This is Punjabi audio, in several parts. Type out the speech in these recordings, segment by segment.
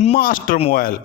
ਮਾਸਟਰ ਮੋਬਾਈਲ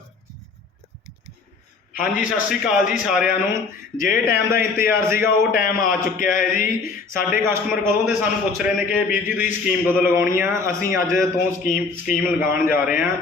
ਹਾਂਜੀ, ਸਤਿ ਸ਼੍ਰੀ ਅਕਾਲ ਜੀ ਸਾਰਿਆਂ ਨੂੰ। ਜਿਹੜੇ ਟਾਈਮ ਦਾ ਇੰਤਜ਼ਾਰ ਸੀਗਾ, ਉਹ ਟਾਈਮ ਆ ਚੁੱਕਿਆ ਹੈ ਜੀ। ਸਾਡੇ ਕਸਟਮਰ ਕਦੋਂ ਦੇ ਸਾਨੂੰ ਪੁੱਛ ਰਹੇ ਨੇ ਕਿ ਵੀਰ ਜੀ, ਤੁਸੀਂ ਸਕੀਮ ਕਦੋਂ ਲਗਾਉਣੀ ਆ? ਅਸੀਂ ਅੱਜ ਤੋਂ ਸਕੀਮ ਸਕੀਮ ਲਗਾਉਣ ਜਾ ਰਹੇ ਹਾਂ।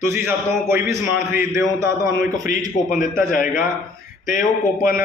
ਤੁਸੀਂ ਸਾਡੇ ਤੋਂ ਕੋਈ ਵੀ ਸਮਾਨ ਖਰੀਦਦੇ ਹੋ, ਤਾਂ ਤੁਹਾਨੂੰ ਇੱਕ ਫ੍ਰੀ ਚ ਕੂਪਨ ਦਿੱਤਾ ਜਾਏਗਾ। ਤੇ ਉਹ ਕੂਪਨ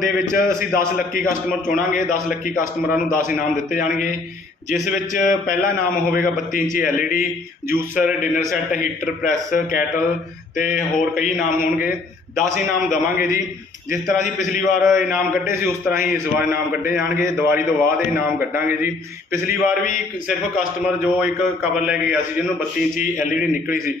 ਦੇ ਵਿੱਚ ਅਸੀਂ 10 ਲੱਕੀ ਕਸਟਮਰ ਚੁਣਾਂਗੇ। 10 ਲੱਕੀ ਕਸਟਮਰਾਂ ਨੂੰ 10 ਇਨਾਮ ਦਿੱਤੇ ਜਾਣਗੇ। ਜਿਸ ਵਿੱਚ ਪਹਿਲਾ ਇਨਾਮ ਹੋਵੇਗਾ 32 ਇੰਚੀ LED juicer, dinner set, heater press, kettle ਤੇ ਹੋਰ ਕਈ ਇਨਾਮ ਹੋਣਗੇ। 10 ਇਨਾਮ ਦਵਾਂਗੇ ਜੀ। ਜਿਸ ਤਰ੍ਹਾਂ ਅਸੀਂ ਪਿਛਲੀ ਵਾਰ ਇਨਾਮ ਕੱਢੇ ਸੀ, ਉਸ ਤਰ੍ਹਾਂ ਹੀ ਇਸ ਵਾਰ ਇਨਾਮ ਕੱਢੇ ਜਾਣਗੇ। ਦੀਵਾਲੀ ਤੋਂ ਬਾਅਦ ਇਹ ਇਨਾਮ ਕੱਢਾਂਗੇ ਜੀ। ਪਿਛਲੀ ਵਾਰ ਵੀ ਸਿਰਫ ਕਸਟਮਰ ਜੋ ਇੱਕ ਕਵਰ ਲੈ ਕੇ ਗਿਆ ਸੀ, ਜਿਹਨੂੰ 32 ਇੰਚੀ LED ਨਿਕਲੀ ਸੀ।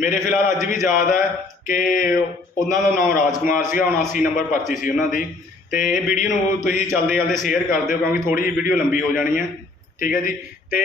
ਮੇਰੇ ਫਿਲਹਾਲ ਅੱਜ ਵੀ ਯਾਦ ਹੈ ਕਿ ਉਹਨਾਂ ਦਾ ਨਾਮ ਰਾਜਕੁਮਾਰ ਸੀਗਾ 79 ਨੰਬਰ ਪਰਚੀ ਸੀ ਉਹਨਾਂ ਦੀ। ਤੇ ਇਹ ਵੀਡੀਓ ਨੂੰ ਤੁਸੀਂ ਚੱਲਦੇ ਚੱਲਦੇ ਸ਼ੇਅਰ ਕਰ ਦਿਓ, ਕਿਉਂਕਿ ਥੋੜੀ ਜਿਹੀ ਵੀਡੀਓ ਲੰਬੀ ਹੋ ਜਾਣੀ ਹੈ। ਠੀਕ ਹੈ ਜੀ। ਤੇ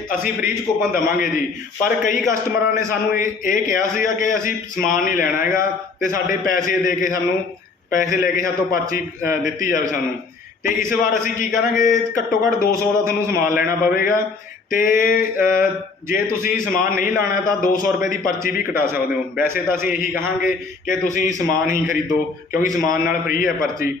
ਅਸੀਂ ਫ੍ਰੀ ਚ ਕੂਪਨ ਦਵਾਂਗੇ ਜੀ। ਪਰ ਕਈ ਕਸਟਮਰਾਂ ਨੇ ਸਾਨੂੰ ਇਹ ਇਹ ਕਿਹਾ ਸੀਗਾ ਕਿ ਅਸੀਂ ਸਮਾਨ ਨਹੀਂ ਲੈਣਾ ਹੈਗਾ ਤੇ ਸਾਡੇ ਪੈਸੇ ਦੇ ਕੇ ਸਾਨੂੰ ਪੈਸੇ ਲੈ ਕੇ ਸਾਡੇ ਤੋਂ ਪਰਚੀ ਅ, ਦਿੱਤੀ ਜਾਵੇ ਸਾਨੂੰ। ਤੇ ਇਸ ਵਾਰ ਅਸੀਂ ਕੀ ਕਰਾਂਗੇ ਘੱਟੋ ਘੱਟ 200 ਦਾ ਤੁਹਾਨੂੰ ਸਮਾਨ ਲੈਣਾ ਪਵੇਗਾ। ਤੇ ਅ, ਜੇ ਤੁਸੀਂ ਸਮਾਨ ਨਹੀਂ ਲਾਣਾ ਤਾਂ 200 ਰੁਪਏ ਦੀ ਪਰਚੀ ਵੀ ਕਟਾ ਸਕਦੇ ਹੋ। ਵੈਸੇ ਤਾਂ ਅਸੀਂ ਇਹੀ ਕਹਾਂਗੇ ਕਿ ਤੁਸੀਂ ਸਮਾਨ ਹੀ ਖਰੀਦੋ ਕਿਉਂਕਿ ਸਮਾਨ ਨਾਲ ਫ੍ਰੀ ਹੈ ਪਰਚੀ।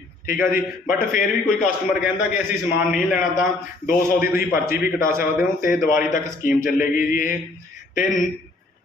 ਠੀਕ ਆ ਜੀ? ਬਟ ਫਿਰ ਵੀ ਕੋਈ ਕਸਟਮਰ ਕਹਿੰਦਾ ਕਿ ਅਸੀਂ ਸਮਾਨ ਨਹੀਂ ਲੈਣਾ ਤਾਂ 200 ਦੀ ਤੁਸੀਂ ਪਰਚੀ ਵੀ ਕਟਾ ਸਕਦੇ ਹੋ ਤੇ ਦੀਵਾਲੀ ਤੱਕ ਸਕੀਮ ਚੱਲੇਗੀ ਜੀ ਇਹ। ਤੇ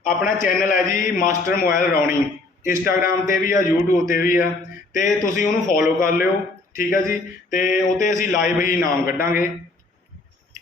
ਆਪਣਾ ਚੈਨਲ ਹੈ ਜੀ ਮਾਸਟਰ ਮੋਬਾਈਲ ਰੌਣੀ ਇੰਸਟਾਗ੍ਰam ਤੇ ਵੀ ਆ, YouTube ਤੇ ਵੀ ਆ। ਤੇ ਤੁਸੀਂ ਉਹਨੂੰ ਫੋਲੋ ਕਰ ਲਿਓ, ਠੀਕ ਆ ਜੀ? ਤੇ ਉਹ ਤੇ ਅਸੀਂ ਲਾਈਵ ਹੀ ਨਾਮ ਕੱਢਾਂਗੇ।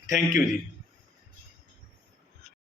ਥੈਂਕ ਯੂ ਜੀ।